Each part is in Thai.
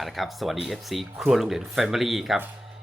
เอาละครับ สวัสดี FC ครัวลุงเด่น Family ครับ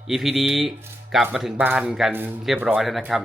EP นี้กลับมาถึงบ้านกันเรียบร้อยแล้วนะครับ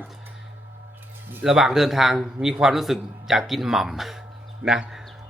ระหว่างเดินทางมีความรู้สึกอยากกินหม่ำนะ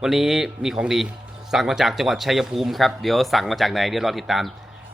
วันนี้มีของดีสั่งมาจากจังหวัดชัยภูมิครับ เดี๋ยวสั่งมาจากไหนเดี๋ยวรอติดตาม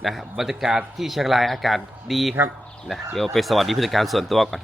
นะบรรยากาศที่เชียงรายอากาศดีครับนะเดี๋ยวไปสวัสดีผู้จัดการส่วนตัวก่อน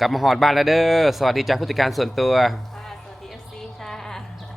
กลับมาหอดบ้านแล้วเด้อสวัสดีจากผู้จัดการส่วนตัว ค่ะสวัสดีเอฟซีค่ะ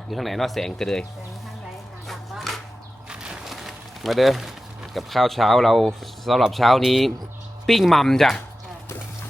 อยู่ทางไหนเนอกแสงกันเลย เป็นท่านไรค่ะหลังบ้าน มาเด้อกับข้าวเช้าเราสำหรับเช้านี้ปิ้งหมัมจ้ะค่ะ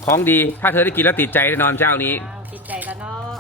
ของดีถ้าเธอได้กินแล้วติดใจแน่นอนเช้านี้อ้าวติดใจแล้วเนาะ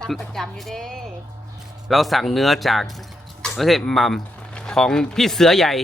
ตั้งประจำอยู่เด้ เราสั่งเนื้อจากไม่ใช่หมัมของพี่เสือใหญ่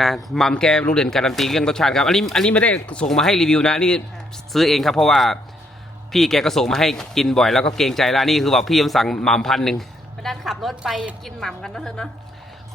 นะหมัมแกรู้เด่นการันตีเรื่องรสชาติครับอันนี้อันนี้ไม่ได้ส่งมาให้รีวิวนะอันนี่ซื้อเองครับเพราะว่าพี่แกก็ส่งมาให้กินบ่อยแล้วก็เกรงใจร้านนี้คือบอกพี่ผมสั่งหมัมพันหนึ่งวันนั้นขับรถไปอยากกินหม่ำกันเนอะเธอเนาะ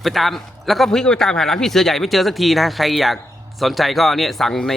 ไปตาม แล้วก็พี่ก็ไปตามหาร้านพี่เสือใหญ่ไม่เจอสักทีนะ ใครอยากสนใจก็เนี่ยสั่งใน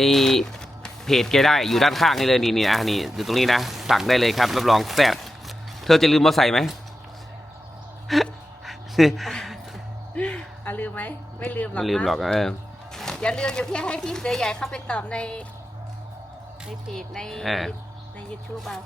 เพจแกได้อยู่ด้านข้างนี่เลยนี่นี่อะนี่อยู่ตรงนี้นะ สั่งได้เลยครับ รับรองแซ่บเธอจะลืมมาใส่ไหมอะลืมไหมไม่ลืมหรอกไม่ลืมหรอกนะเออ อย่าลืมอย่าเพียงให้พี่เสือใหญ่เข้าไปตอบใน ในเพจในอ่าในยูทูบเอา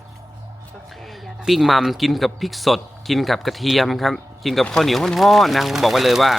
ปิ้งมัมกินกับพริกสด กินกับกระเทียมครับ กินกับข้าวเหนียวห้อนๆนะผมบอกไว้เลยว่า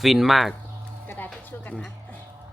ฟินมากกระดาษทิชชู่กันนะ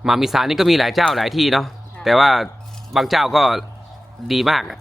มัมอีสานนี่ก็มีหลายเจ้าหลายที่เนาะค่ะแต่ว่าบางเจ้าก็ดีมากอะ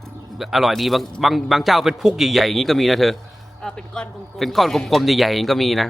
อร่อยดีบางบางบางเจ้าเป็นพุกใหญ่ๆอย่างนี้ก็มีนะเธอเออเป็นก้อนกลมๆเป็นก้อนกลมๆใหญ่ๆอย่างนี้ก็มีนะ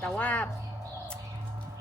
แต่ว่า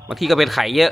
บางที่ก็เป็นไข่เยอะ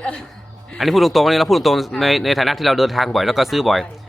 อันนี้พูดตรงๆเลยเราพูดตรงๆในในฐานะที่เราเดินทางบ่อยแล้วก็ซื้อบ่อยแต่ว่า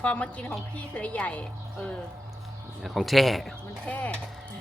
พอมากินของพี่เสือใหญ่ เออ ของแช่ มันแท้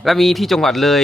แล้วมีที่จังหวัดเลย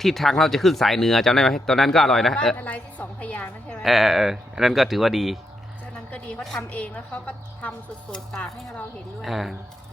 ที่ทางเราจะขึ้นสายเหนือจำได้ไหมตอนนั้นก็อร่อยนะเอบ้าอนอะไรที่สองพยางค์นะใช่ไหมเออเออเอออันนั้นก็ถือว่าดี เจ้านั้นก็ดีเขาทำเองแล้วเขาก็ทำสดๆตากให้เราเห็นด้วยอ่า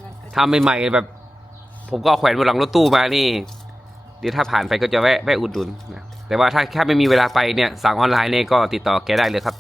นั่นก็ดีทำใหม่ๆแบบ ผมก็เอาแขวนบนหลังรถตู้มานี่ เดี๋ยวถ้าผ่านไปก็จะแวะแวะอุดหนุนนะแต่ว่าถ้าแค่ไม่มีเวลาไปเนี่ยสั่งออนไลน์เนี่ยก็ติดต่อแกได้เลยครับ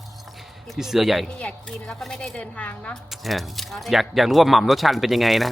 พี่เสือใหญ่ ที่อยากกินแล้วก็ไม่ได้เดินทางเนาะอ่าเรได้อยากอยากรู้ว่าหม่ำรสชาติเป็นยังไงนะ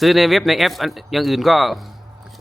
ซื้อในเว็บในแอปอันอย่างอื่นก็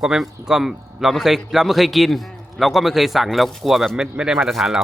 ก็ไม่ก็เราไม่เคยเราไม่เคยกินอ่าเราก็ไม่เคยสั่งเรากลัวแบบไม่ไม่ได้มาตรฐานเรา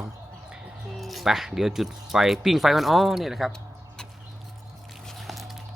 โอเคไปเดี๋ยวจุดไฟปิ้งไฟอ่อนๆเนี่ยนะครับ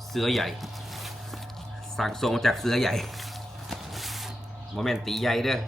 เสือใหญ่ สั่งส่งมาจากเสือใหญ่โมเมนตีใหญ่เด้อ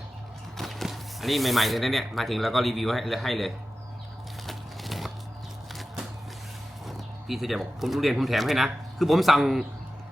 อันนี้ใหม่ๆเลยนะเนี่ยมาถึงแล้วก็รีวิวให้เลยให้เลย พี่เสือใหญ่บอกผมทุเรียนผมแถมให้นะ คือผมสั่ง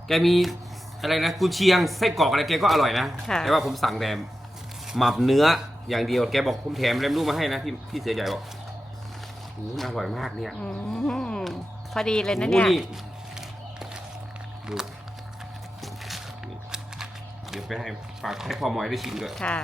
แกมีอะไรนะกุนเชียงไส้กรอกอะไรแกก็อร่อยนะค่ะ แต่ว่าผมสั่งแต่หมับเนื้ออย่างเดียวแกบอกผมแถมเล่มรูปมาให้นะพี่พี่เสือใหญ่บอกโอ้โหอร่อยมากเนี่ยอืมพอดีเลยนะเนี่ย โอ้โหดูนี่เดี๋ยวไปให้ฝากให้พ่อหมอยได้ชิมด้วยค่ะ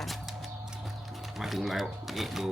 มาถึงแล้วนี่ดู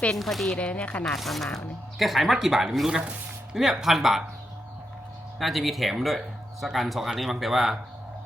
เป็นพอดีเลยนะเนี่ยขนาดมะนาวเนี่ยแกขายมัดกี่บาทไม่รู้นะ เนี่ยพันบาท น่าจะมีแถมด้วยสักอันสองอันนี่มั้งแต่ว่า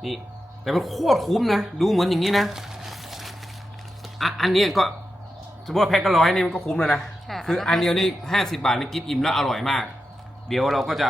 นี่ แต่มันโคตรคุ้มนะ ดูเหมือนอย่างนี้นะอะอันนี้ก็สมมติว่าแพ็คก็ร้อยนี่มันก็คุ้มแล้วนะค่ะคืออันเดียวนี่ห้าสิบาทนี่กินอิ่มแล้วอร่อยมาก เดี๋ยวเราก็จะ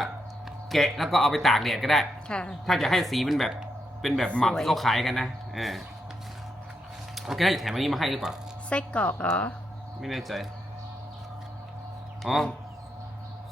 แกะแล้วก็เอาไปตากแดดก็ได้ ค่ะ ถ้าจะให้สีเป็นแบบเป็นแบบหมักสวย ที่เขาขายกันนะเออโอเคน่าจะแถมอันนี้มาให้หรือเปล่า ไส้กรอกเหรอ ไม่แน่ใจ อ๋อ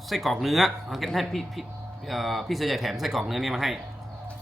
ไส้กรอกเนื้อเอาเก็บให้พี่พี่เอ่อพี่เสยใหญ่แถมไส้กรอกเนื้อนี่มาให้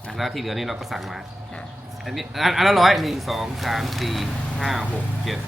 นะแล้วที่เหลือนี่เราก็สั่งมาค่ะอันนี้อันอันละร้อยหนึ่งสองสามสี่ห้าหกเจ็ด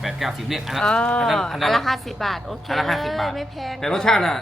แปดเก้าสิบเนี่ยอันละอ๋ออันละอัอันนละ ละห้าสิบบาท โอเคอันละ50บาท ไม่แพงแต่รสชาติอะ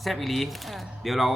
แซ่บอีหลี อะเดี๋ยวเรา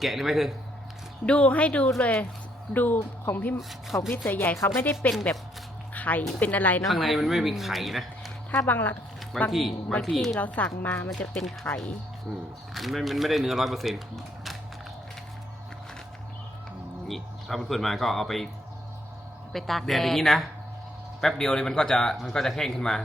แกะเลยไหมเธอดูให้ดูเลย ดูของพี่ของพี่เสือใหญ่เขาไม่ได้เป็นแบบไข่เป็นอะไรเนาะข้างในมันไม่มีไข่นะ ถ้าบางละ บางที่บาบางงที่ที่เราสั่งมามันจะเป็นไข่ อืมมันไม่มันไม่ได้เนื้อร้อยเปอร์เซ็นต์นี่ถ้าเพื่อนๆมาก็เอาไปไปตากแดดอย่างนี้นะ แป๊บเดียวเลยมันก็จะมันก็จะแห้งขึ้นมา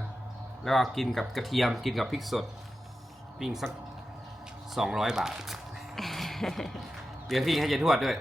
แล้วก็กินกับกระเทียมกินกับพริกสดปิ้งสักสองร้อยบาท เดี๋ยวพี่ให้ยายทวดด้วย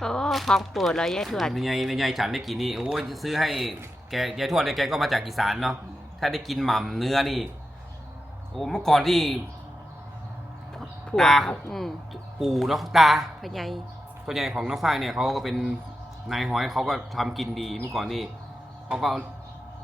โอ้ของโปรดเราแย่ถวดในยายในยายฉันได้กินนี่โอ้ยซื้อให้แกยายทวดเนี่ยแกก็มาจากอีสานเนาะ ถ้าได้กินหม่ำเนื้อนี่ โอ้เมื่อก่อนที่ ผัวตา อืมปู่เนาะตาพะไยพ่อใหญ่ของน้องฝ้ายเนี่ยเขาก็เป็นนายหอยเขาก็ทำกินดีเมื่อก่อนนี่เขาก็เอา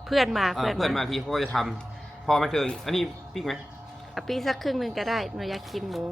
เพื่อนมาเอ่อเพื่อนมาทีเขาก็จะทำพอไหมเธออันนี้ปิ้งไหมเอาปีสักครึ่งหนึ่งก็ได้หนูอยากกินหมู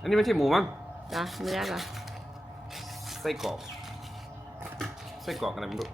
อันนี้ไม่ใช่หมูมั้งเหรอเนื้อเหรอไส้กรอกไส้กรอกอะไรไม่รู้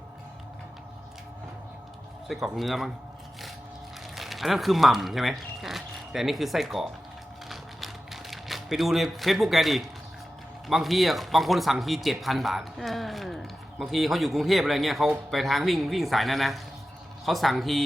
ไส้กรอกเนื้อมั้ง อันนั้นคือหม่ำใช่ไหม ค่ะแต่อันนี่คือไส้กรอก ไปดูใน Facebook แกดิ บางทีอะบางคนสั่งทีเจ็ดพันบาท อ่าบางทีเขาอยู่กรุงเทพอะไรเงี้ยเขาไปทางวิ่งวิ่งสายนั้นนะเขาสั่งที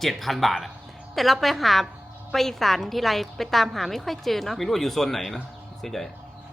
เจ็ดพันบาทอะแต่เราไปหาไปอีสานทีไรไปตามหาไม่ค่อยเจอเนาะไม่รู้ว่าอยู่โซนไหนนะเสียใจ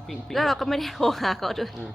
ปิ้งปิ้งแล้วเราก็ไม่ได้โทรหาเขาด้วย อืม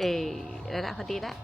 เออแล้วละพอดีละ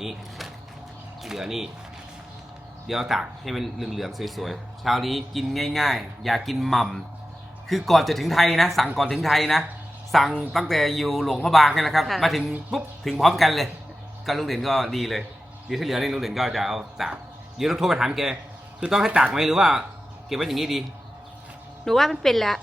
นี่ ที่เหลือนี่ เดี๋ยวเอาตากให้มันเหลืองๆสวยๆเช้านี้กินง่าย ๆ อย่ากินหม่ำคือก่อนจะถึงไทยนะ สั่งก่อนถึงไทยนะ สั่งตั้งแต่อยู่หลวงพระบางกันนะครับมาถึงปุ๊บถึงพร้อมกันเลย ก็ลุงเด่นก็ดีเลยเดี๋ยวที่เหลือนี่ลุงเด่นก็จะเอาตากเดี๋ยวเราโทรไปถามแกคือต้องให้ตากไหมหรือว่า เก็บไว้อย่างนี้ดี หนูว่ามันเป็นละ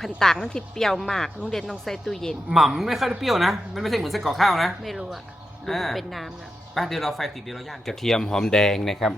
พันต่างมันสิเปรี้ยวมากลุงเด่นต้องใส่ตู้เย็น หม่ำมันไม่ค่อยได้เปรี้ยวนะ มันไม่ใช่เหมือนไส้กรอกข้าวนะ ไม่รู้อะดูอ่า เป็นน้ำนะ ไปเดี๋ยวเราไฟติดเดี๋ยวเราย่างกระเทียมหอมแดงนะครับ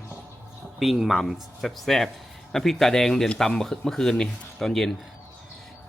ปิ้งหม่ำแซ่บๆน้ำพริกตาแดงเดือนตำเมื่อคืนนี่ตอนเย็น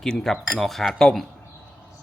กินกับหน่อขาต้ม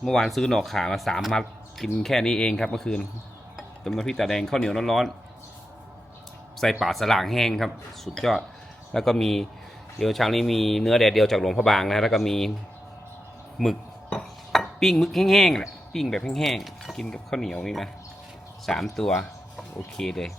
เมื่อวานซื้อหน่อขามาสามมัดกินแค่นี้เองครับเมื่อคืนต้มน้ำพริกตาแดงข้าวเหนียวร้อนๆใส่ปลาสลางแห้งครับ สุดยอด แล้วก็มีเดี๋ยวเช้านี้มีเนื้อแดดเดียวจากหลวงพระบางนะแล้วก็มีหมึกปิ้งหมึกแห้งๆแหละปิ้งแบบแห้งๆกินกับข้าวเหนียวนี่นะสามตัว โอเคเลย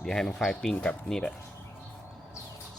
เดี๋ยวให้น้องไฟปิ้งกับนี่แหละ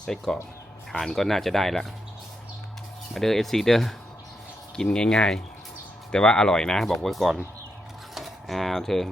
ไส้กรอกฐานก็น่าจะได้ละมาเด้อเอฟซีเด้อกินง่าย ๆ แต่ว่าอร่อยนะ บอกไว้ก่อนอ้าวเธอ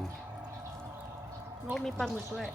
โอ้มีปลาหมึกด้วย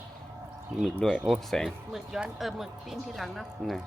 หมึกด้วย โอ้แสงหมึกย้อนเออหมึกปิ้งที่หลังเนาะนะ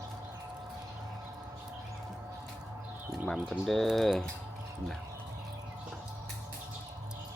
มัมกันเด้อนะ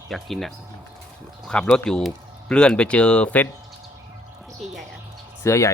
อยากกินอะ ขับรถอยู่เลื่อนไปเจอเฟสที่ใหญ่อะเสือใหญ่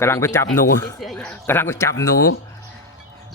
กำลังไปจับหนูที่เสือใหญ่กำลังไปจับหนู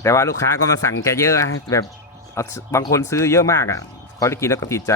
แต่ว่าลูกค้าก็มาสั่งแกเยอะนะแบบเอาบางคนซื้อเยอะมากอะเขาได้กินแล้วก็ติดใจ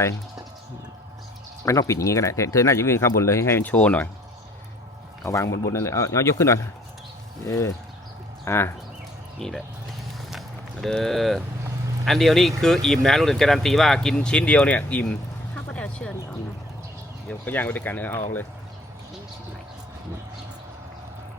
ไม่ต้องปิดอย่างนี้ก็ได้เธอเธอน่าจะวิ่งข้างบนเลยให้มันโชว์หน่อยเอาวางบนบนนั่นเลยเอาเอายกขึ้นหน่อยเอออ่านี่แหละมาเด้ออันเดียวนี่คืออิ่มนะลูกเด่นการันตีว่ากินชิ้นเดียวเนี่ยอิ่ม ดี๋ยวก็ย่างไปด้วยกันเออเอาออกเลยนี่ชิ้นใหม่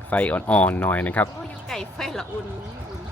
ไฟอ่อนๆหน่อยนะครับโอ้ยไก่ไฟละอุ่นอุ่น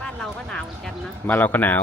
บ้านเราก็หนาวเหมือนกันนะมาเราก็หนาว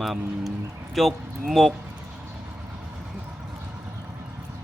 มัมจกหมก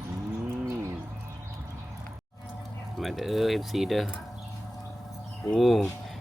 อืมมาเด้อเอฟซีเด้อโอ้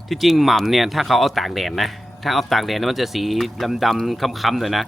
ที่จริงหม่ำเนี่ยถ้าเขาเอาตากแดดนะ ถ้าเอาตากแดดเนี่ยมันจะสีดำๆค้ำๆเลยนะ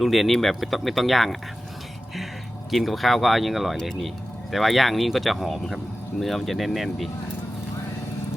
ลุงเด่นนี่แบบไม่ต้องไม่ต้องย่างอะกินกับข้าวก็อยังอร่อยเลยนี่ แต่ว่าย่างนี่ก็จะหอมครับ เนื้อมันจะแน่นๆดี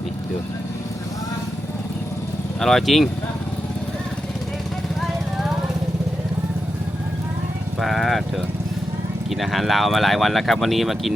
นี่ดูอร่อยจริงป้าเถอะกินอาหารลาวมาหลายวันแล้วครับ วันนี้มากิน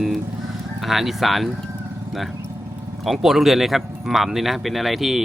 อาหารอีสานนะของโปรดโรงเรียนเลยครับหม่ำนี่นะเป็นอะไรที่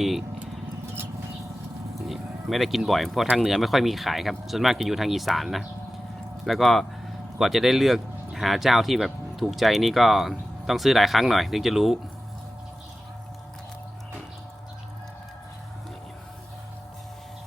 ไม่ได้กินบ่อยเพราะทางเหนือไม่ค่อยมีขายครับ ส่วนมากจะอยู่ทางอีสานนะ แล้วก็กว่าจะได้เลือกหาเจ้าที่แบบถูกใจนี่ก็ต้องซื้อหลายครั้งหน่อยถึงจะรู้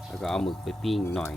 แล้วก็เอาหมึกไปปิ้งหน่อย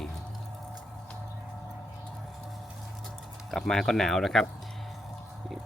กลับมาก็หนาวนะครับ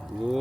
โอ้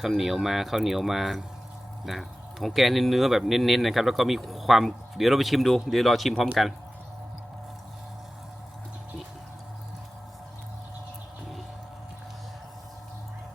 ข้าวเหนียวมาข้าวเหนียวมานะ ของแกเนื้อแบบเน้นๆนะครับ แล้วก็มีความเดี๋ยวเราไปชิมดู เดี๋ยวรอชิมพร้อมกัน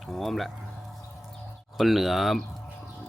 หอมละคนเหนือ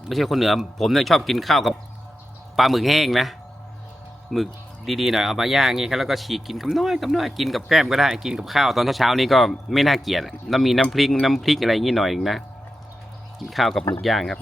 ไม่ใช่คนเหนือ ผมเนี่ยชอบกินข้าวกับปลาหมึกแห้งนะหมึกดีๆหน่อยเอามาย่างงี้ครับแล้วก็ฉีกกินกับน้อยกับน้อยกินกับแก้มก็ได้กินกับข้าวตอนเช้าๆนี่ก็ไม่น่าเกลียดแล้วมีน้ำพริกน้ำพริกอะไรอย่างงี้หน่อยนะกินข้าวกับหมึกย่างครับ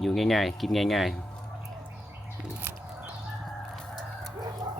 อยู่ง่ายๆ กินง่ายๆ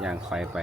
ย่างไฟไป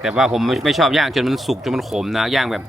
แต่ว่าผมไม่ไม่ชอบย่างจนมันสุกจนมันขมนะ ย่างแบบ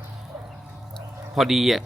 พอดีอะ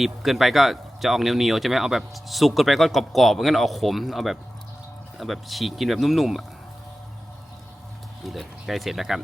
ดิบเกินไปก็จะออกเหนียวๆใช่ไหมเอาแบบสุกเกันไปก็กรอบๆงั้นออกขม เอาแบบเอาแบบฉีกกินแบบนุ่มๆอะนี่เลยใกล้เสร็จแล้วครับ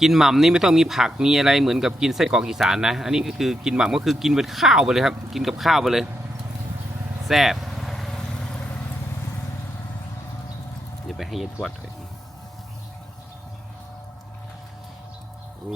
กินหม่ำนี่ไม่ต้องมีผักมีอะไรเหมือนกับกินไส้กรอกอีสานนะ อันนี้ก็คือกินหม่ำก็คือกินเป็นข้าวไปเลยครับ กินกับข้าวไปเลย แซ่บเดี๋ยวไปให้ยายทวดเลยโอ้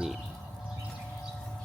นี่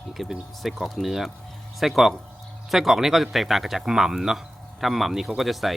นี่ก็เป็นไส้กรอกเนื้อไส้กรอกไส้กรอกนี่ก็จะแตกต่างกับจากหม่ำเนาะถ้าหม่ำนี่เขาก็จะใส่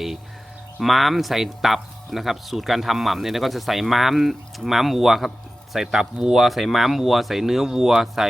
ม้ามใส่ตับนะครับ สูตรการทำหม่ำเนี่ยก็จะใส่ม้ามม้ามวัวครับ ใส่ตับวัว ใส่ม้ามวัว ใส่เนื้อวัว ใส่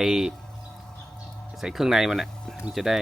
ใส่เครื่องในมันอะมันจะได้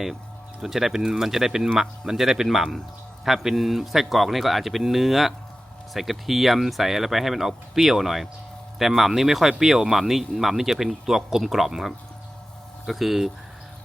มันจะได้เป็นมันจะได้เป็นมะมันจะได้เป็นหม่ำถ้าเป็นไส้กรอกนี่ก็อาจจะเป็นเนื้อ ใส่กระเทียมใส่อะไรไปให้มันออกเปรี้ยวหน่อย แต่หม่ำนี่ไม่ค่อยเปรี้ยวหม่ำนี่หม่ำนี่จะเป็นตัวกลมกล่อมครับ ก็คือ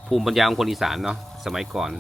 ภูมิปัญญาของคนอีสานเนาะสมัยก่อน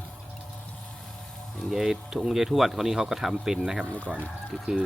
อย่างยายทงยายทวดคนนี้เขาก็ทำเป็นนะครับเมื่อก่อนก็คือ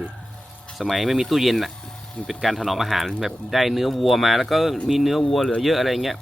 สมัยไม่มีตู้เย็นอะมันเป็นการถนอมอาหารแบบได้เนื้อวัวมาแล้วก็มีเนื้อวัวเหลือเยอะอะไรเงี้ย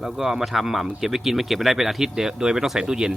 แล้วก็เอามาทำหม่ำเก็บไปกินมันเก็บไปได้เป็นอาทิตย์เดียวโดยไม่ต้องใส่ตู้เย็น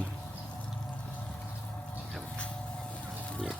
ครับนี่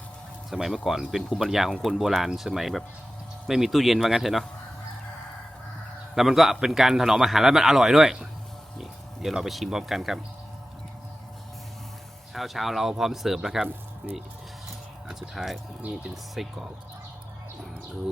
สมัยเมื่อก่อนเป็นภูมิปัญญาของคนโบราณสมัยแบบ ไม่มีตู้เย็นว่างั้นเถอะเนาะแล้วมันก็เป็นการถนอมอาหารแล้วมันอร่อยด้วยนี่เดี๋ยวเราไปชิมพร้อมกันครับเช้าเช้าเราพร้อมเสิร์ฟแล้วครับ นี่อันสุดท้ายนี่เป็นไส้กรอกโอ้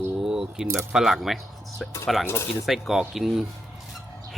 กินแบบฝรั่งไหมฝรั่งก็กินไส้กรอกกิน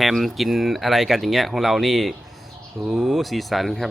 แฮมกินอะไรกันอย่างเงี้ยของเรานี่โอ้สีสันครับ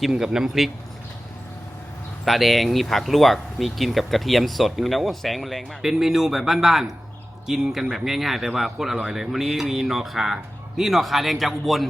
จิ้มกับน้ำพริก ตาแดงมีผักลวก มีกินกับกระเทียมสดนี่นะโอ้แสงมันแรงมาก เป็นเมนูแบบบ้านๆกินกันแบบง่ายๆ แต่ว่าโคตรอร่อยเลยวันนี้มีนอคา นี่นอคาแดงจากอุบล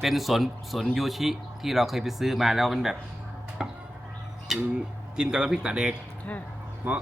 เป็นสวนสวนโยชิที่เราเคยไปซื้อมาแล้วมันแบบมันกินกับน้ำพริกตาแดงค่ะเหมาะ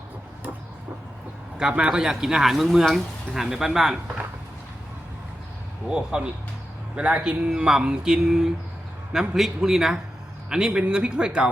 กลับมาก็อยากกินอาหารเมืองๆอาหารแบบบ้านๆโอ้ข้าวนี่เวลากินหม่ำกินน้ำพริกพวกนี้นะ อันนี้เป็นน้ำพริกถ้วยเก่า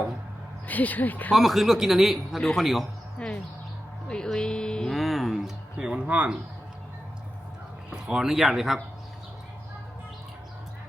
พี่ช่วยกัเพนราะเมื่อคืนก็กินอันนี้มาดูข้าวเหนียวเอออุ้ยอุ้ยอืมเหนียวห้อนขออนุญาตเลยครับ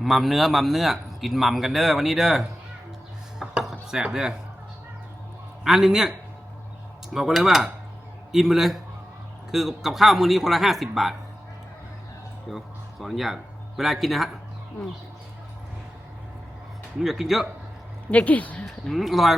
หมัมเนื้อหมัมเนื้อ กินหมัมกันเด้อวันนี้เด้อแซ่บเด้ออันหนึงเนี่ยบอกกันเลยว่า อิ่มไปเลย คือกับข้าวมื้อนี้คนละห้าสิบบาท เดี๋ยว ขออนุญาตเวลากินนะฮะอืมอืมอยากกินเยอะอย่ากิน อืมอร่อย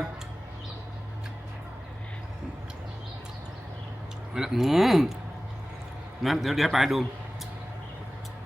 ไม่ละอืมนะเดี๋ยวเดี๋ยวไปดู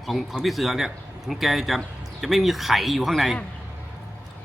ของของพี่เสือเนี่ยของแกจะจะไม่มีไข่อยู่ข้างใน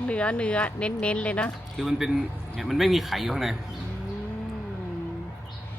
เนื้อเนื้อเน้นเน้นๆเลยนะคือมันเป็นเนี่ยมันไม่มีไข่อยู่ข้างในอืม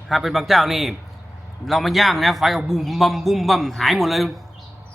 ถ้าเป็นบางเจ้านี่ เรามาย่างนะไฟออกบุ้มบัมบุ้มบัมหายหมดเลย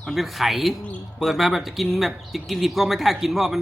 มันเป็นไข่อืมเปิดมาแบบจะกินแบบจะกินดิบก็ไม่กล้ากินเพราะมัน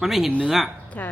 มันไม่เห็นเนื้อ ใช่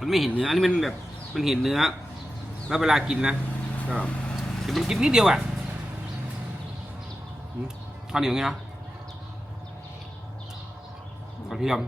มันไม่เห็นเนื้อ อันนี้มันแบบมันเห็นเนื้อ แล้วเวลากินนะก็แต่มันกินนิดเดียวอะอืมข้าวเหนียวไงนะกระเทียม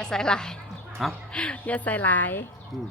อย่าใส่หลายฮะอย่าใส่หลายอืม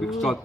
พริกสด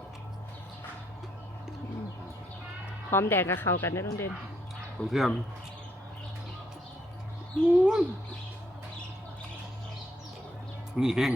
พร้อมแดงกับเขากันนะต้องเด่นกระเทียมอุ้ยนี่แห้ง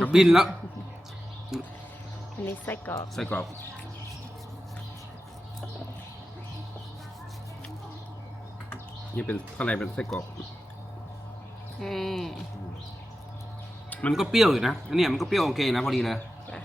จะบินแล้ว อันนี้ไส้กรอกไส้กรอกนี่เป็นข้างในเป็นไส้กรอกอื มมันก็เปรี้ยวอยู่นะอันเนี้ยมันก็เปรี้ยวโอเคนะพอดีเลยจ้ะ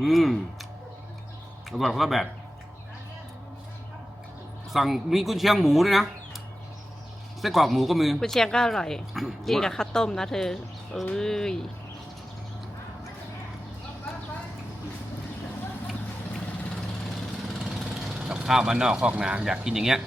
อืมอร่อยคนละแบบ สั่งมีกุนเชียงหมูด้วยนะไส้กรอกหมูก็มีกุนเชียงก็อร่อยกินกับข้าวต้มนะเธอ เอ้ยกับข้าวบ้านนอกคอกนาอยากกินอย่างเงี้ย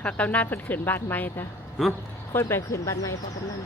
ข้าวกำนัดเป็นขืนบ้านไม้จ้ะฮะคนไปขืนบ้านไม้เพราะกำนัน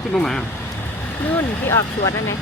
ขึ้นตรงไหนอะนู่นที่ออกสวนนั่นไง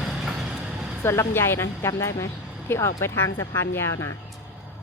สวนลำไยนะจำได้ไหมที่ออกไปทางสะพานยาวนะ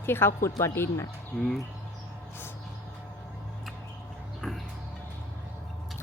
ที่เขาขุดบ่อดินนะอืม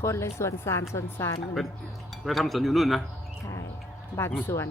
คนเลยสวนสารสวนสารเป็นไปทำสวนอยู่นู่นนะใช่บ้านสวน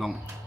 ลองอื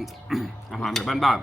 มอาหารแบบบ้าน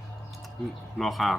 ๆอืมนอคา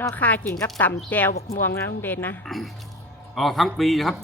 นอกคากินกับตำแจวบกม่วงนะลุงเด่นนะอ๋อทั้งปีนะครับ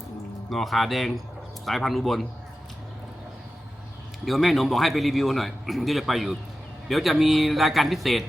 นอคาแดงสายพันธุ์อุบล เดี๋ยวแม่หนมบอกให้ไปรีวิวหน่อย ที่จะไปอยู่ เดี๋ยวจะมีรายการพิเศษ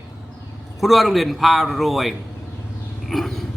ครัวโรงเรียนพารวย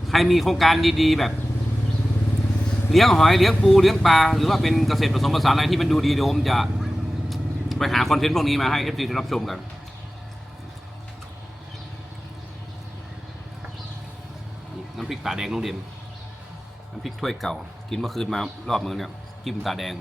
ใครมีโครงการดีๆ แบบ เลี้ยงหอยเลี้ยงปูเลี้ยงปลาหรือว่าเป็นเกษตรผสมผสานอะไรที่มันดูดีเดี๋ยวผมจะไปหาคอนเทนต์พวกนี้มาให้เอฟซีได้รับชมกัน น้ำพริกตาแดงโรงเรียนน้ำพริกถ้วยเก่า กินเมื่อคืนมารอบมือเนี่ยจิ้มตาแดง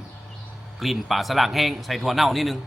กลิ่นป่าสลากแห้งใส่ถั่วเน่านิดนึง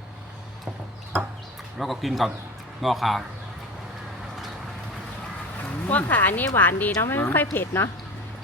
แล้วก็กินกับงอคาหัวขานี่หวานดีเนาะไม่ค่อยเผ็ดเนาะ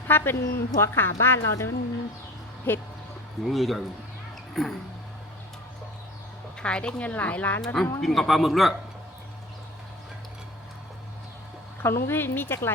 ถ้าเป็นหัวขาบ้านเราเนี่ยมันเผ็ดหนูมือจะขายได้เงินหลายล้านแล้วอ้าวเนาะกินกับปลาหมึกด้วยของลุงวีมีจากไร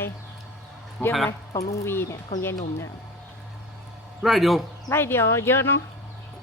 ของเยอะใครไหมล่ะของลุงวีเนี่ยของยายหนุ่มเนี่ยไร่เดียวไร่เดียวเยอะเนาะ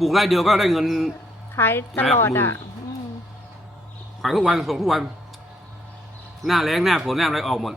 ปลูกไร่เดียวก็ได้เงิน ขายตลอดอะหลายหมื่นอืมขายทุกวันส่งทุกวัน หน้าแรงหน้าฝนหน้าอะไรออกหมด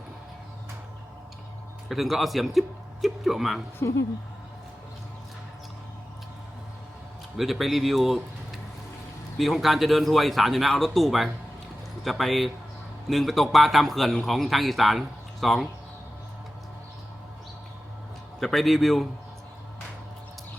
ไปถึงก็เอาเสียมจิ๊บ จิ๊บจิ๊บออกมา เดี๋ยวจะไปรีวิว มีโครงการจะเดินทัวร์อีสานอยู่นะ เอารถตู้ไป จะไปหนึ่งไปตกปลาตามเขื่อนของทางอีสานสองจะไปรีวิว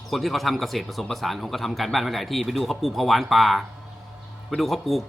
คนที่เขาทำเกษตรผสมผสานของก็ทำการบ้านมาหลายที่ ไปดูเขาปลูกผักหวานป่าไปดูเขาปลูก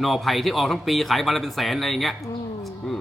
หน่อไผ่ที่ออกทั้งปีขายวันละเป็นแสนอะไรอย่างเงี้ย อืมอืม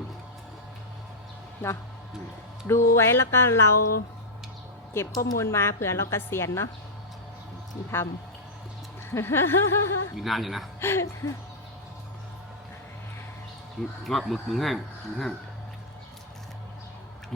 นะ อืม ดูไว้แล้วก็เราเก็บข้อมูลมาเผื่อเราเกษียณเนาะทอยู่นานอยู่นะอืมงอกหมึกหมึกแห้งหมึกแห้ง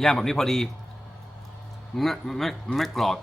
ย่างแบบนี้พอดีมันไม่มันไม่มันไม่กรอบ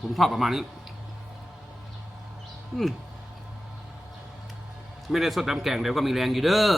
ผมชอบประมาณนี้ อืมไม่ได้สดน้ำแกงเดี๋ยวก็มีแรงอยู่เด้อ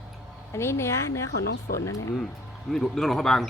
ำอันนี้เนื้อเนื้อของน้องฝนนะเนี่ยอืม นี่ดูเรื่องหลวงพระบาง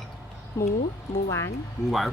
หมู หมูหวาน หมูหวาน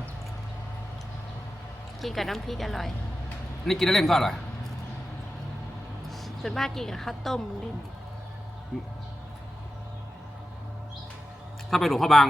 กินกับน้ำพริกอร่อย นี่กินแล้วเล่นก็อร่อย ส่วนมากกินกับข้าวต้มเล่น ถ้าไปหลวงพระบาง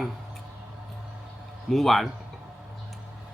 หมูหวาน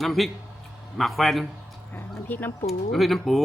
น้ำพริก หมักแฟนอ่าน้ำพริกน้ำปูน้ำพริกน้ำปู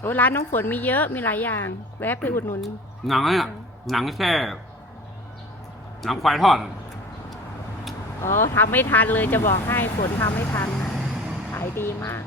โอ้ร้านน้องฝนมีเยอะ มีหลายอย่าง แวะไปอุดหนุนหนังเนี่ยหนังแค่ หนังควายทอด อ๋อทำไม่ทันเลยจะบอกให้ฝนทำไม่ทัน ขายดีมาก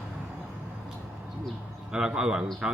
แล้วเราก็อร่อยเช้า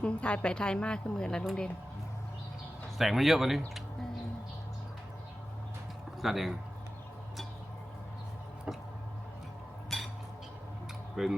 อืมทายไปทายมากขึ้นเหมือนละลุงเด่นแสงมันเยอะกว่านี้อ่าหน้าแดง เป็น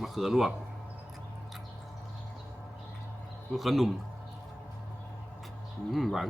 มะเขือลวกมะเขือหนุ่มอืม หวาน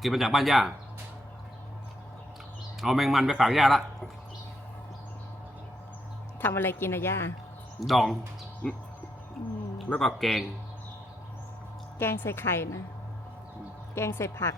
กินมาจากบ้านย่าเอาแมงมันไปฝากย่าละทำอะไรกินอะย่าดองอืมอืมแล้วก็แกง แกงใส่ไข่นะ แกงใส่ผัก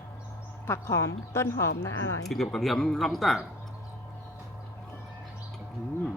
ผักหอม ต้นหอมนะอร่อยกินกับกระเทียมล้ำต้าอืม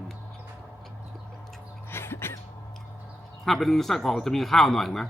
ถ้าเป็นไส้กรอกจะมีข้าวหน่อยนะ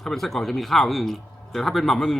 ถ้าเป็นไส้กรอกจะมีข้าวนิดนึงแต่ถ้าเป็นหม่ำมัน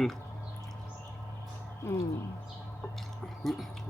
อืม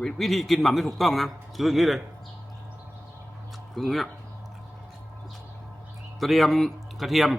วิวิธีกินหม่ำที่ถูกต้องนะคืออย่างนี้เลยคืออย่างเงี้ยเตรียมกระเทียม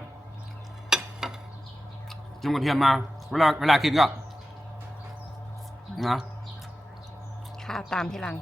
ยำกระเทียมมา เวลาเวลากินก็นะข้าวตามที่หลัง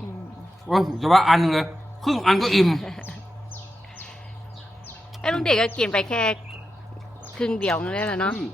อืมโอ้ยจะว่าอันหนึงเลย ครึ่งอันก็อิ่ม ไอ้ลุงเด็กก็กินไปแค่ ครึ่งเดียวนั่นแหละเนาะอืม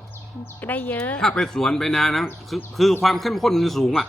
ก็ได้เยอะ ถ้าไปสวนไปนานะคือคือความเข้มข้นมันสูงอะ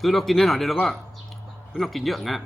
คือเรากินได้หน่อยเดียวเราก็ไม่ต้องกินเยอะงั้นอะ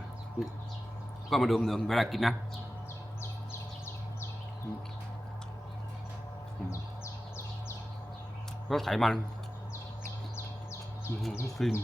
ก็มาดูเดิมเวลากินนะอืมอืมรสไขมันอื้อหือฟิน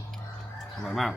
อร่อยมาก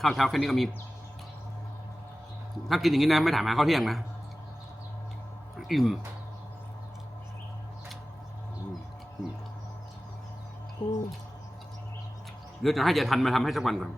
ข้าวเช้าแค่นี้ก็มี ถ้ากินอย่างนี้นะ ไม่ถามหาข้าวเที่ยงนะ อิ่มอืมอืมอู้เดี๋ยวจะให้เจทันมาทำให้สักวันก่อน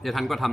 เจทันก็ท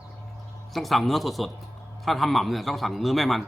ำต้องสั่งเนื้อสดๆ ถ้าทำหม่ำเนี่ยต้องสั่งเนื้อแม่มัน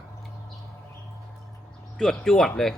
จวดจวดๆเลย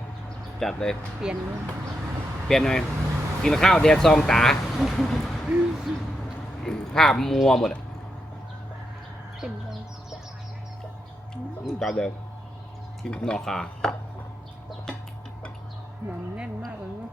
จัดเลย เปลี่ยนเลยเปลี่ยนหน่อยกินข้าวแดดซองตา ภาพมัวหมดอะเป็ กินกับนอคาหนังแน่นมากเลยเนาะ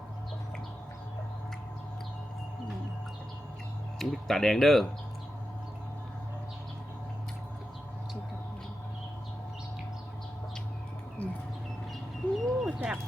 อืมตาแดงเด้ออืมอู้แซ่บ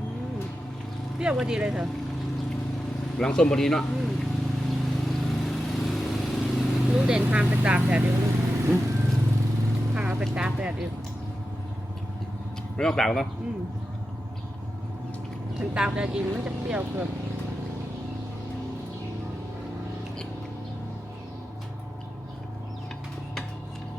อืมเปรี้ยวพอดีเลยเถอะหลังส้มพอดีเนาะอืมลูกเด่นพามไปตากแดดเดียวลูกอืมพา ไปตากแดดเดียวไม่ต้องต่างเนาะอืมมันตากแดดจริงมันจะเปรี้ยวเกิน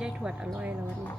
ได้ถวดอร่อยแล้ววันนี้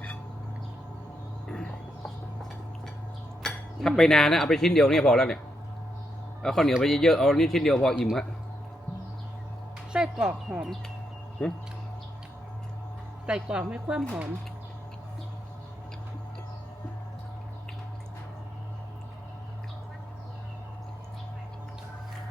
ถ้าไปนานนะเอาไปชิ้นเดียวเนี่ยพอแล้วเนี่ยเอาข้าวเหนียวไปเยอะๆเอานี่ชิ้นเดียวพออิ่มฮะไส้กรอกหอม หึ ไส้กรอกไม่ความหอม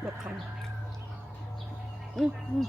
ลวกไข่อืมอืม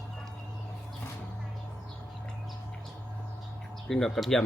กินกับกระเทียม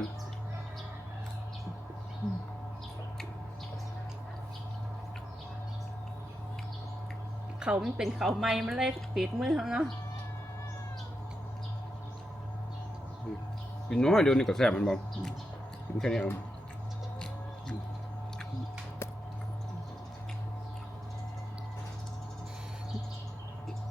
เขามันเป็นเขาไม้มันเลยติดมือเขาเนาะ กินน้อยเดียวนี่ก็แซ่บมันบอกกินแค่นี้เอา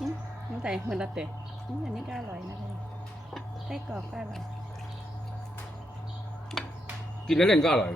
อืมมันใส่เหมือนละเตะอืมอันนี้ก็อร่อยนะเลยไส้กรอกก็อร่อย กินเล่นๆก็อร่อย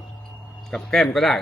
กับแก้มก็ได้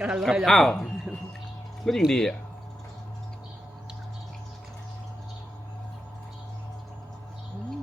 ก็อร่กัอบยแล้วข้าวก็ยิ่งดีอะ อืม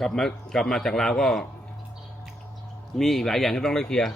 กลับมากลับมาจากลาวก็ มีอีกหลายอย่างที่ต้องได้เคลียร์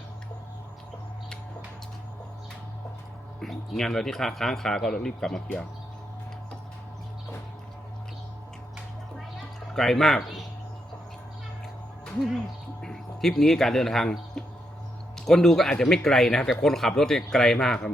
งานอะไรที่ค้าค้างคาก็รีบกลับมาเคลียร์ไกลมากทริปนี้การเดินทาง คนดูก็อาจจะไม่ไกลนะแต่คนขับรถเนี่ยไกลมากครับ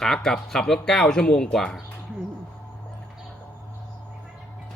ขากลับขับรถเก้าชั่วโมงกว่า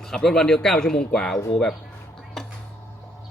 ขับรถวันเดียวเก้าชั่วโมงกว่าโอ้โหแบบ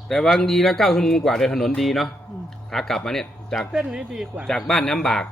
แต่บางดีนะเก้าชั่วโมงกว่าแต่ถนนดีเนาะอืมขากลับมาเนี่ยจากเส้นนี้ดีกว่าจากบ้านน้ำบาก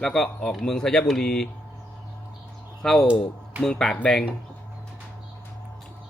แล้วก็ออกเมืองสยบุรี เข้าเมืองปากแดง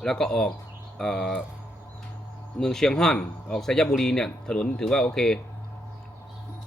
แล้วก็ออกเอ่อเมืองเชียงฮ่อน ออกสยบุรีเนี่ย ถนนถือว่าโอเค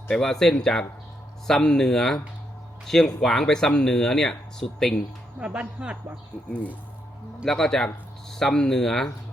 แต่ว่าเส้นจากซ้ำเหนือ เชียงขวางไปซ้ำเหนือเนี่ย สุดติงมาบ้านฮอดบ่อืม แล้วก็จากซ้ำเหนือ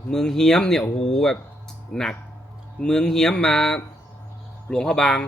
เมืองเฮียมเนี่ยโอ้โหแบบหนัก เมืองเฮียมมาหลวงพระบาง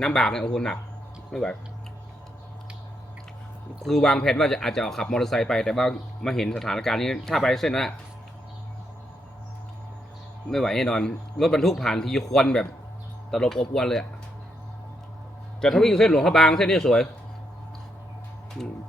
น้ำบากเนี่ยโอ้โหหนักไม่ไหวคือวางแผนว่าจะอาจจะขับมอเตอร์ไซค์ไป แต่ว่ามาเห็นสถานการณ์นี้ถ้าไปเส้นนั้นอะไม่ไหวแน่นอน รถบรรทุกผ่านทีควันแบบตลบอบอวนเลยอะแต่ถ้าวิ่งเส้นหลวงพระบางเส้นนี้สวย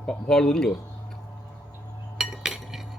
พอพอลุ้นอยู่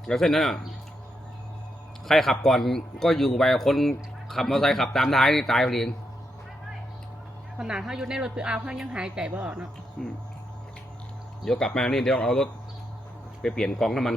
แล้วเส้นนั้นอะใครขับก่อนก็อยู่ไปคนขับมอเตอร์ไซค์ขับตามท้ายนี่ตายเองขนาดเขาอยู่ในรถไปเอาเขายังหายใจบ่ออกเนาะอืมเดี๋ยวกลับมานี่เดี๋ยวเอารถไปเปลี่ยนกองน้ำมัน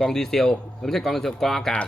กองดีเซลไม่ใช่กองดีเซลกองอากาศ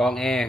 กองแอร์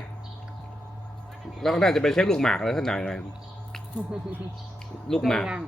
แล้วก็น่าจะไปเช็คลูกหมากอะไรสักหน่อยหน่อยลูกหมากล่าง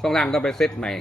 ช่วงล่างต้องไปเซตใหม่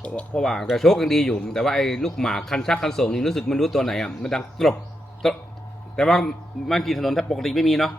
เพราะว่าเพราะว่าแต่โชคยังดีอยู่ แต่ว่าไอ้ลูกหมากคันชักคันส่งนี่รู้สึกมันรู้ตัวไหนอะมันดังตรบตรบแต่ว่ามันกี่ถนนถ้าปกติไม่มีเนาะ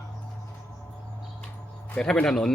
แต่ถ้าเป็นถนน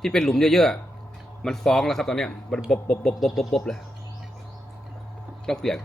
ที่เป็นหลุมเยอะๆมันฟ้องแล้วครับตอนเนี้ยมันบบบบบบบบบบเลยต้องเปลี่ยน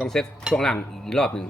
ต้องเซ็ตช่วงล่างอีกรอบหนึ่ง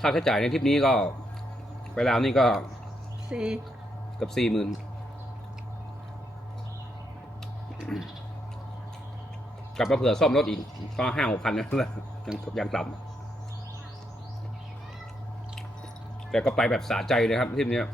ค่าใช้จ่ายในทริปนี้ก็ไปลาวนี่ก็สี่เกับสี่หมื่น กลับมาเผื่อซ่อมรถอีกก็ห้าหกพันนะยังยังต่ำแต่ก็ไปแบบสะใจเลยครับทริปเนี้ย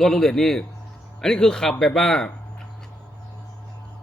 รถโรงเรียนนี่ อันนี้คือขับแบบว่า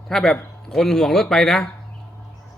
ถ้าแบบคนห่วงรถไปนะ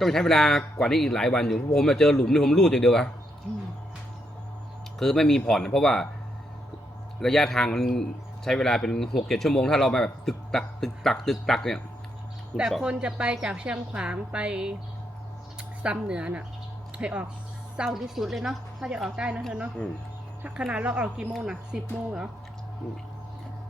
ต้องใช้เวลากว่านี้อีกหลายวันอยู่เพราะผมมาเจอหลุมนี่ผมรูดอย่างเดียวอะอืมคือไม่มีผ่อน เพราะว่าระยะทางมัน ใช้เวลาเป็นหกเจ็ดชั่วโมง ถ้าเรามาแบบตึกตักตึกตักตึกตักเนี่ยแต่คนจะไปจากเชียงขวางไปซ้ำเหนือน่ะ ให้ออกเศร้าที่สุดเลยเนาะถ้าจะออกได้นะเธอเนาะอืม ถ้าขนาดเราออกกี่โมงน่ะสิบโมงเหรออืม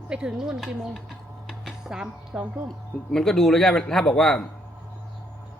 ไปถึงนู่นกี่โมงสามสองทุ่มมันก็ดูระยะเวลาถ้าบอกว่า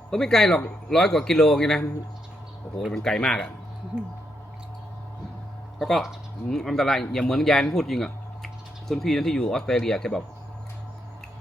ก็ไม่ไกลหรอกร้อยกว่ากิโลไงนะโอ้โหมันไกลมากอะ่ะแล้วก็อืมอันตรายอย่าเหมือนยายพูดจริงอะ่ะ คุณพี่นั้นที่อยู่ออสเตรเลียแกบอก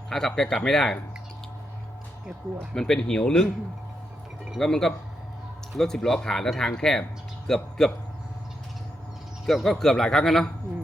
ขากลับแกกลับไม่ได้ แกกลัว มันเป็นเหี่ยวลึกแล้วมันก็รถสิบล้อผ่านแล้วทางแคบ เกือบเกือบเกือบก็เกือบหลายครั้งกันเนาะอืม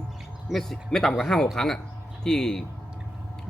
ไม่สิไม่ต่ำกว่าห้าหกครั้งอะที่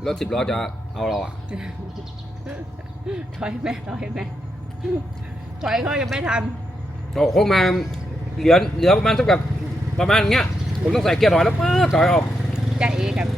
รถสิบล้อจะเอาเราอะถอยแม่ถอยแม่ถอยเขายังไม่ทันโอ้โหมาเหลือเหลือประมาณสักแบบประมาณอย่างเงี้ย ผมต้องใส่เกียร์ถอยแล้วปื๊ดถอยออก จะเอกัน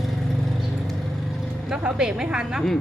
แล้วเขาเบรกไม่ทันเนาะอืม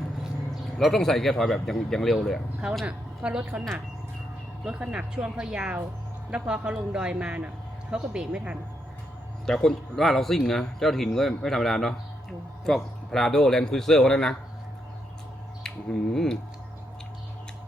เราต้องใส่เกียร์ถอยแบบอย่างอย่างเร็วเลยอะเขาน่ะเพราะรถเขาหนัก รถเขาหนักช่วงเขายาว แล้วพอเขาลงดอยมาน่ะเขาก็เบรกไม่ทันแต่คนว่าเราซิ่งนะเจ้าถิ่นก็ไม่ธรรมดาเนาะพวกพราโดแลนด์ครูเซอร์พวกนั้นนะ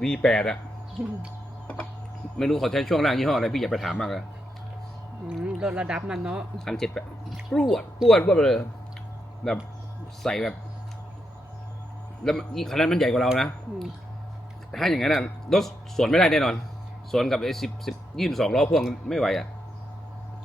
วีแปดอะไม่รู้เขาใช้ช่วงล่างยี่ห้ออะไรพี่อย่าไปถามมากเลยอืมรถระดับมันเนาะพันเจ็ดแปดปวดปวดปวดเลย แบบใส่แบบ แล้วมันนี่คันนั้นมันใหญ่กว่าเรานะอืมถ้าอย่างนั้นอะรถสวนไม่ได้แน่นอน สวนกับไอ้สิบสิบยี่สิบสองล้อพ่วงไม่ไหวอะ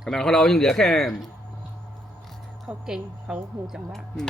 ขนาดของเรายังเหลือแค่ เขาเก่งเขาหูจังหวะอืม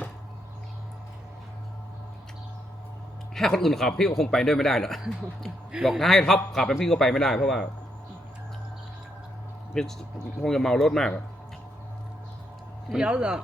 ถ้าคนอื่นขับพี่ก็คงไปด้วยไม่ได้หรอกบอกถ้าให้ท็อปขับแล้วพี่ก็ไปไม่ได้ เพราะว่าพี่คงจะเมารถมากอะเดี๋ยวเหรอ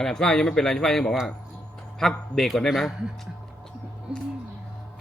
ขนาดฝ้ายยังไม่เป็นไรฝ้ายยังบอกว่า พักเบรกก่อนได้ไหม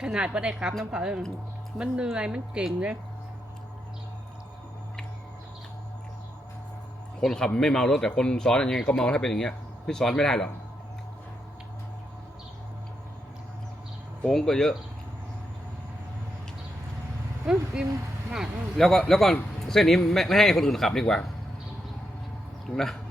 ขนาดว่าได้ครับน้ำเขาเออมันเหนื่อยมันเก่งเลยคนขับไม่เมารถแต่คนซ้อนยังไงก็เมาถ้าเป็นอย่างเงี้ยพี่ซ้อนไม่ได้หรอกโค้งก็เยอะอืมอิ่มมากอืมแล้วก็แล้วก็เส้นนี้ไม่ไม่ให้คนอื่นขับดีกว่านะเส้น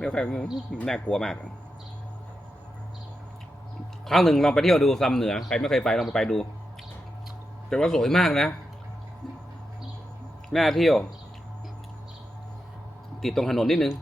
ไม่ค่อยน่ากลัวมาก ครั้งหนึ่งลองไปเที่ยวดูซัมเหนือใครไม่เคยไปลองไปไปดู แต่ว่าสวยมากนะ น่าเที่ยว ติดตรงถนนนิดนึง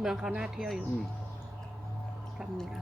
เมืองเขาน่าเที่ยวอยู่อืมทำเนี่ย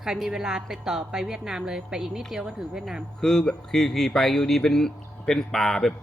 ใครมีเวลาไปต่อไปเวียดนามเลย ไปอีกนิดเดียวก็ถึงเวียดนาม คือแบบขี่ขี่ไปอยู่ดีเป็นเป็นป่าแบบ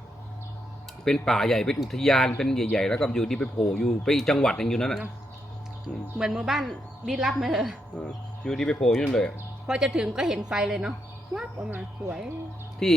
เป็นป่าใหญ่เป็นอุทยานเป็นใหญ่ๆ แล้วก็อยู่ดีไปโผล่อยู่ไปอีกจังหวัดหนึ่งอยู่นั้นอะเนอะอืมเหมือนหมู่บ้านลี้ลับไหมเหรอเอออยู่ดีไปโผล่อยู่นั่นเลยพอจะถึงก็เห็นไฟเลยเนาะวับออกมาสวย ที่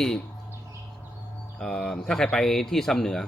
เอ่อถ้าใครไปที่ซัมเหนือ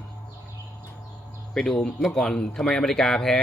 ไปดูเมื่อก่อนทำไมอเมริกาแพ้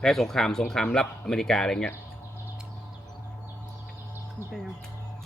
แพ้สงครามสงครามรับอเมริกาอะไรเงี้ย มันเป็นยัง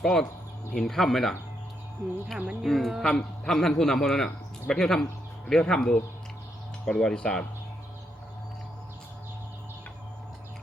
ก็เห็นถ้ำไหมล่ะ อืมถามมันเยอือะมถ้ำถ้ำท่านผู้นำพวกนั้นอะไปเที่ยวถ้ำไป เที่ยวถ้ำดูประวัติศาสตร์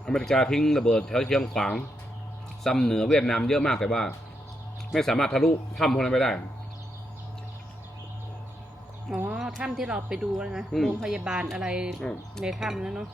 อเมริกาทิ้งระเบิดแถวเชียงขวางซัมเหนือเวียดนามเยอะมากแต่ว่า ไม่สามารถทะลุถ้ำพวกนั้นไปได้ อ๋อ ถ้ำที่เราไปดูนะ อืม โรงพยาบาลอะไรอืมในถ้ำแล้วเนาะ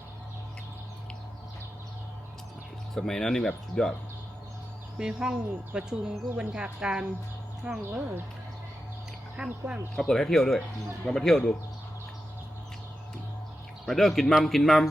สมัยนั้นนี่แบบสุดยอด มีห้องประชุมผู้บัญชาการ ห้องเออ ถ้ำกว้างเขาเปิดให้เที่ยวด้วยลองมาเที่ยวดู มาเด้อกินมัมกินมัม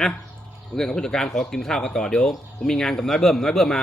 อะผมเรียนกับผู้จัดการขอกินข้าวกันต่อเดี๋ยวผมมีงานกับน้อยเบิ้มน้อยเบิ้มมา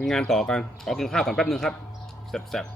มีงานต่อกันขอกินข้าวก่อนแป๊บนึงครับแซ่บ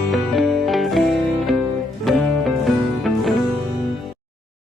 ๆ